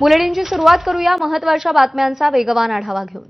बुलेटिनची सुरुवात करूया महत्त्वाच्या बातम्यांचा वेगवान आढावा घेऊन.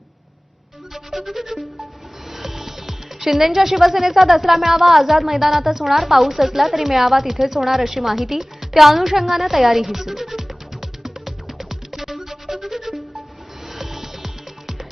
शिंदेच्या शिवसेनेचा दसरा मेळावा आझाद मैदानातच होणार. पाऊस असला तरी मेळावा तिथेच होणार अशी माहिती त्या अनुषंगानं तयारीही सुरू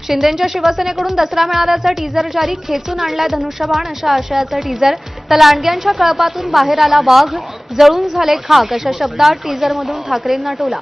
शिंदेच्या शिवसेनेकडून दसरा मेळाव्याचा टीजर जारी. खेचून आणलाय धनुष्यबाण अशा आशयाचा टीजर तर लांडग्यांच्या कळपातून बाहेर आला वाघ. जळून झाले खाक अशा शब्दात टीझरमधून ठाकरेंना टोला.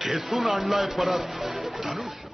खेचून आणलाय परत. धनुष्य.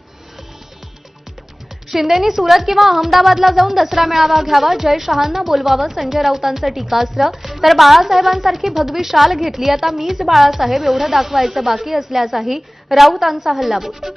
शिंदेनी सुरत किंवा अहमदाबादला जाऊन दसरा मेळावा घ्यावा जय शहांना बोलवावं संजय राऊतांचं टीकास्त्र. तर बाळासाहेबांसारखी भगवी शाल घेतली आता मीच बाळासाहेब एवढं दाखवायचं बाकी असल्याचाही राऊतांचा हल्लाबोल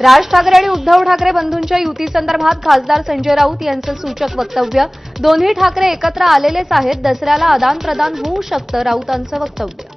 राज ठाकरे आणि उद्धव ठाकरे बंधूंच्या युतीसंदर्भात खासदार संजय राऊत यांचं सूचक वक्तव्य. दोन्ही ठाकरे एकत्र आलेलेच आहेत दसऱ्याला आदान प्रदान होऊ शकतं राऊतांचं वक्तव्य.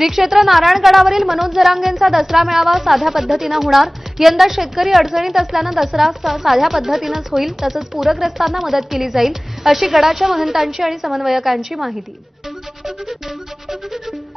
श्री क्षेत्र नारायणगडावरील मनोज जरांगेंचा दसरा मेळावा साध्या पद्धतीनं होणार. यंदा शेतकरी अडचणीत असल्यानं दसरा साध्या पद्धतीनंच होईल तसंच पूरग्रस्तांना मदत केली जाईल अशी गडाच्या महंतांची आणि समन्वयकांची माहिती.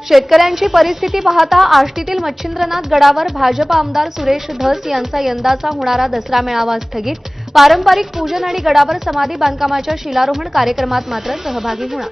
शेतकऱ्यांची परिस्थिती पाहता आष्टीतील मच्छिंद्रनाथ गडावर भाजप आमदार सुरेश धस यांचा यंदाचा होणारा दसरा मेळावा स्थगित. पारंपरिक पूजन आणि गडावर समाधी बांधकामाच्या शिलारोहण कार्यक्रमात मात्र सहभागी होणार.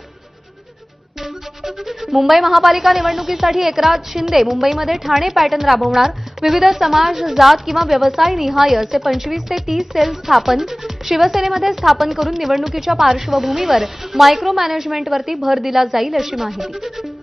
मुंबई महापालिका निवडणुकीसाठी एकनाथ शिंदे मुंबईमध्ये ठाणे पॅटर्न राबवणार. विविध समाज जात किंवा व्यवसाय निहाय असे पंचवीस ते तीस सेल स्थापन शिवसेनेमध्ये स्थापन करून निवडणुकीच्या पार्श्वभूमीवर मायक्रो मॅनेजमेंटवरती भर दिला जाईल अशी माहिती.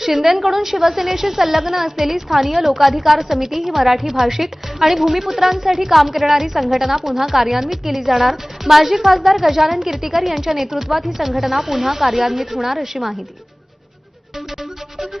शिंदेकडून शिवसेनेशी संलग्न असलेली स्थानीय लोकाधिकार समिती ही मराठी भाषिक आणि भूमिपुत्रांसाठी काम करणारी संघटना पुन्हा कार्यान्वित केली जाणार. माजी खासदार गजानन कीर्तीकर यांच्या नेतृत्वात ही संघटना पुन्हा कार्यान्वित होणार अशी माहिती.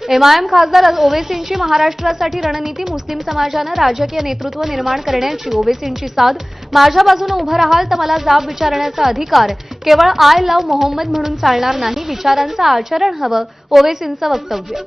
एमआयएम खासदार ओवेसींची महाराष्ट्रासाठी रणनीती मुस्लिम समाजानं राजकीय नेतृत्व निर्माण करण्याची ओवेसींची साध माझ्या बाजूनं उभं राहाल तर मला जाब विचारण्याचा अधिकार. केवळ आय लव्ह मोहम्मद म्हणून चालणार नाही विचारांचं आचरण हवं ओवेसींचं वक्तव्य.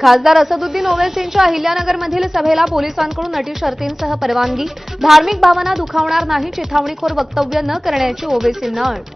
खासदार असदुद्दीन ओवेसींच्या अहिल्यानगरमधील सभेला पोलिसांकडून अटी शर्तींसह परवानगी. धार्मिक भावना दुखावणार नाही चिथावणीखोर वक्तव्य न करण्याची ओवेसींना अट.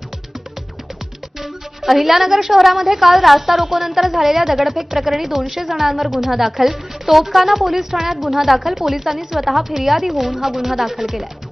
अहिल्यानगर शहरामध्ये काल रास्ता रोकोनंतर झालेल्या दगडफेक प्रकरणी दोनशे जणांवर गुन्हा दाखल. तोफखाना पोलीस ठाण्यात गुन्हा दाखल पोलिसांनी स्वतः फिर्यादी होऊन हा गुन्हा दाखल केलाय.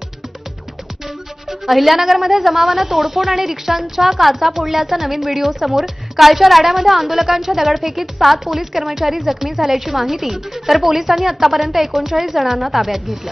अहिल्यानगरमध्ये जमावानं तोडफोड आणि रिक्षांच्या काचा फोडल्याचा नवीन व्हिडिओ समोर. कालच्या राड्यामध्ये आंदोलकांच्या दगडफेकीत सात पोलीस कर्मचारी जखमी झाल्याची माहिती तर पोलिसांनी आतापर्यंत एकोणचाळीस जणांना ताब्यात घेतलं.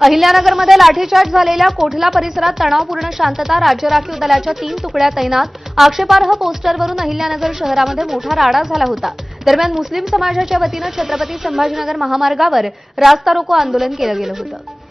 अहिल्यानगरमध्ये लाठीचार्ज झालेल्या कोठला परिसरात तणावपूर्ण शांतता राज्य राखीव दलाच्या तीन तुकड्या तैनात. आक्षेपार्ह पोस्टरवरून अहिल्यानगर शहरामध्ये मोठा राडा झाला होता. दरम्यान मुस्लिम समाजाच्या वतीनं छत्रपती संभाजीनगर महामार्गावर रास्ता रोको आंदोलन केलं गेलं होतं.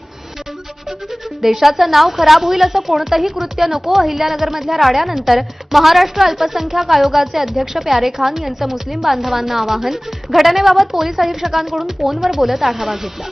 देशाचं नाव खराब होईल असं कोणतंही कृत्य नको अहिल्यानगरमधल्या राड्यानंतर महाराष्ट्र अल्पसंख्याक आयोगाचे अध्यक्ष प्यारे खान यांचं मुस्लिम बांधवांना आवाहन घटनेबाबत पोलीस अधीक्षकांकडून फोनवर बोलत आढावा घेतला.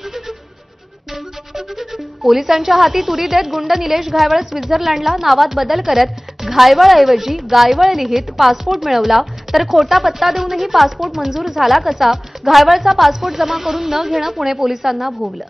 पोलिसांच्या हाती तुरी देत गुंड निलेश घायवळ स्वित्झर्लंडला नावात बदल करत घायवळऐवजी गायवळ लिहित पासपोर्ट मिळवला तर खोटा पत्ता देऊनही पासपोर्ट मंजूर झाला कसा घायवळचा पासपोर्ट जमा करून न घेणं पुणे पोलिसांना भोवलं.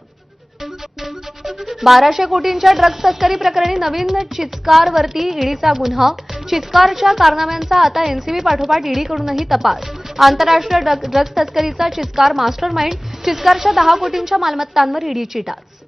बाराशे कोटींच्या ड्रग्ज तस्करी प्रकरणी नवीन चिचकारवरती ईडीचा गुन्हा. चिचकारच्या कारनाम्यांचा आता एनसीबी पाठोपाठ ईडीकडूनही तपास. आंतरराष्ट्रीय ड्रग्स ड्रग्ज तस्करीचा चिचकार मास्टर माइंड चिचकारच्या दहा कोटींच्या मालमत्तांवर ईडीची टाच.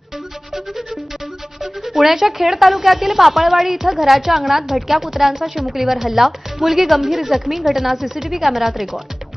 पुण्याच्या खेड तालुक्यातील पापळवाडी इथं घराच्या अंगणात भटक्या कुत्र्यांचा चिमुकलीवर हल्ला. मुलगी गंभीर जखमी घटना सीसीटीव्ही कॅमेऱ्यात रेकॉर्ड.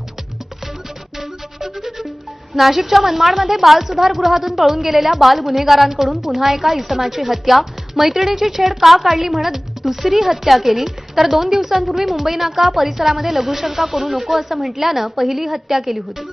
नाशिकच्या मनमाडमध्ये बाल सुधारगृहातून पळून गेलेल्या बाल गुन्हेगारांकडून पुन्हा एका इसमाची हत्या. मैत्रिणीची छेड का काढली म्हणत दुसरी हत्या केली तर दोन दिवसांपूर्वी मुंबई नाका परिसरामध्ये लघुशंका करू नको असं म्हटल्यानं पहिली हत्या केली होती.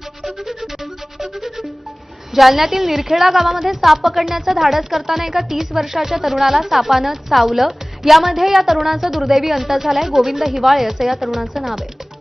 जालन्यातील निरखेडा गावामध्ये साप पकडण्याचं धाडस करताना एका तीस वर्षाच्या तरुणाला सापानं चावलं. यामध्ये या तरुणाचं दुर्दैवी अंत झालाय. गोविंद हिवाळे असं या तरुणाचं नाव आहे.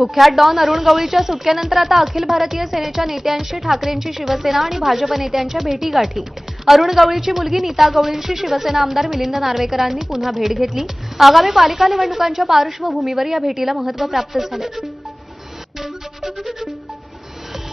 कुख्यात डॉन अरुण गवळीच्या सुटकेनंतर आता अखिल भारतीय सेनेच्या नेत्यांशी ठाकरेंची शिवसेना आणि भाजप नेत्यांच्या भेटीगाठी. अरुण गवळीची मुलगी नीता गवळींशी शिवसेना आमदार मिलिंद नार्वेकरांनी पुन्हा भेट घेतली. आगामी पालिका निवडणुकांच्या पार्श्वभूमीवर या भेटीला महत्त्व प्राप्त झालंय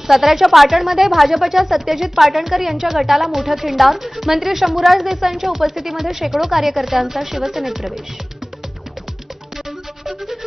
सतराच्या पाटणमध्ये भाजपच्या सत्यजित पाटणकर यांच्या गटाला मोठं खिंडार. मंत्री शंभूराज देसाईंच्या उपस्थितीमध्ये शेकडो कार्यकर्त्यांचा शिवसेनेत प्रवेश.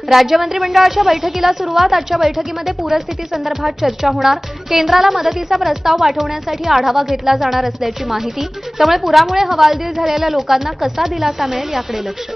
राज्य मंत्रिमंडळाच्या बैठकीला सुरुवात. आजच्या बैठकीमध्ये पूरस्थिती संदर्भात चर्चा होणार. केंद्राला मदतीचा प्रस्ताव पाठवण्यासाठी आढावा घेतला जाणार असल्याची माहिती. त्यामुळे पुरामुळे हवालदिल झालेल्या लोकांना कसा दिलासा मिळेल याकडे लक्ष.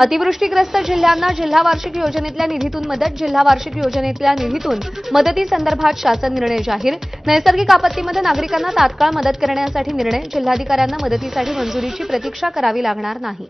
अतिवृष्टीग्रस्त जिल्ह्यांना जिल्हा वार्षिक योजनेतल्या निधीतून मदत. जिल्हा वार्षिक योजनेतल्या निधीतून मदतीसंदर्भात शासन निर्णय जाहीर. नैसर्गिक आपत्तीमध्ये नागरिकांना तात्काळ मदत करण्यासाठी निर्णय. जिल्हाधिकाऱ्यांना मदतीसाठी मंजुरीची प्रतीक्षा करावी लागणार नाही.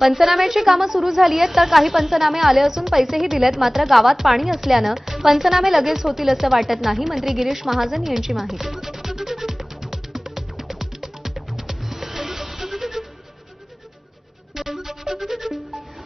पंचनाम्याची कामं सुरू झाली आहेत तर काही पंचनामे आले असून पैसेही दिलेत मात्र गावात पाणी असल्यानं पंचनामे लगेच होतील असं वाटत नाही मंत्री गिरीश महाजन यांची माहिती.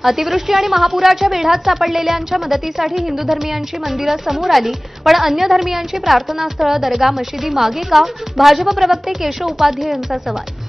अतिवृष्टी आणि महापुराच्या वेढात सापडलेल्यांच्या मदतीसाठी हिंदू धर्मियांची मंदिरं समोर आली पण अन्य धर्मियांची प्रार्थनास्थळं दर्गा मशिदी मागे का? भाजप प्रवक्ते केशव उपाध्ये यांचा सवाल.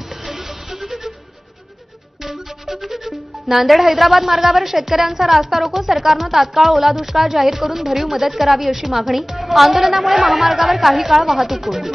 नांदेड हैदराबाद मार्गावर शेतकऱ्यांचा रास्ता रोको सरकारनं तात्काळ ओला दुष्काळ जाहीर करून भरीव मदत करावी अशी मागणी. आंदोलनामुळे महामार्गावर काही काळ वाहतूक कोंडी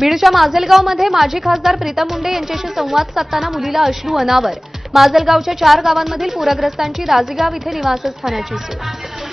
बीडच्या माजलगावमध्ये माजी खासदार प्रीतम मुंडे यांच्याशी संवाद साधताना मुलीला अश्रू अनावर. माजलगावच्या चार गावांमधील पूरग्रस्तांची राजेगाव इथे निवासस्थानाची सोय.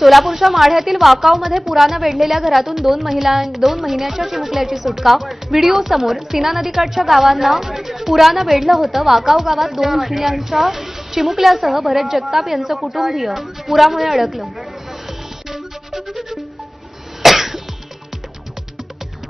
सोलापूरच्या माढ्यातील वाकावमध्ये पुरानं वेढलेल्या घरातून दोन महिला दोन महिन्याच्या चिमुकल्याची सुटका. व्हिडिओ समोर सीना नदीकाठच्या गावांना पुरानं वेढलं होतं. वाकाव गावात दोन महिन्यांच्या चिमुकल्यासह भरत जगताप यांचं कुटुंबीय पुरामुळे अडकलं.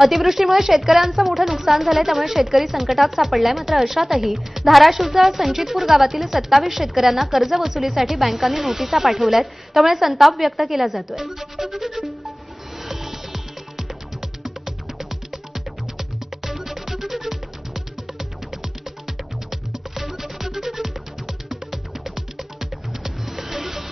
अतिवृष्टीमुळे शेतकऱ्यांचं मोठं नुकसान झालंय त्यामुळे शेतकरी संकटात सापडलाय. मात्र अशातही धाराशिवच्या संचितपूर गावातील सत्तावीस शेतकऱ्यांना कर्ज वसुलीसाठी बँकांनी नोटिसा पाठवल्यात त्यामुळे संताप व्यक्त केला जातोय.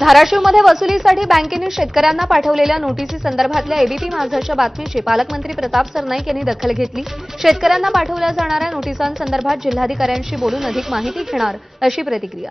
धाराशिवमध्ये वसुलीसाठी बँकेने शेतकऱ्यांना पाठवलेल्या नोटिसी संदर्भातल्या एबीपी माझाच्या बातमीची पालकमंत्री प्रताप सरनाईक यांनी दखल घेतली. शेतकऱ्यांना पाठवल्या जाणाऱ्या नोटिसांसंदर्भात जिल्हाधिकाऱ्यांशी बोलून अधिक माहिती घेणार अशी प्रतिक्रिया.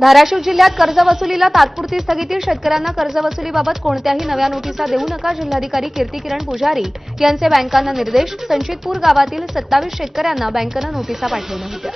धाराशिव जिल्ह्यात कर्जवसुलीला तात्पुरती स्थगिती शेतकऱ्यांना कर्जवसुलीबाबत कोणत्याही नव्या नोटिसा देऊ नका जिल्हाधिकारी कीर्ती किरण पुजारी यांचे बँकांना निर्देश संचितपूर गावातील सत्तावीस शेतकऱ्यांना बँकेनं नोटिसा पाठवल्या होत्या.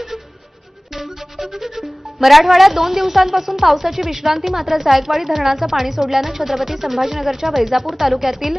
मराठवाड्यात दोन दिवसांपासून पावसाची विश्रांती मात्र जायकवाडी धरणाचं पाणी सोडल्यानं छत्रपती संभाजीनगरच्या वैजापूर तालुक्यातील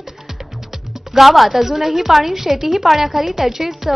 गावात अजूनही पाणी शेतीही पाण्याखाली त्याचीच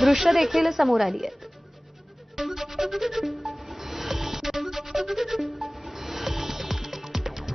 दृश्य देखील समोर आली आहेत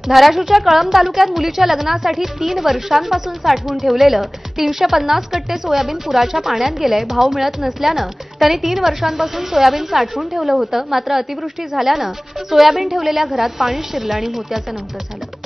धाराशिवच्या कळंब तालुक्यात मुलीच्या लग्नासाठी तीन वर्षांपासून साठवून ठेवलेलं तीनशे पन्नास कट्टे सोयाबीन पुराच्या पाण्यात गेलंय भाव मिळत नसल्यानं त्यांनी तीन वर्षांपासून सोयाबीन साठवून ठेवलं होतं मात्र अतिवृष्टी झाल्यानं सोयाबीन ठेवलेल्या घरात पाणी शिरलं आणि मोत्याचं नव्हतं झालं.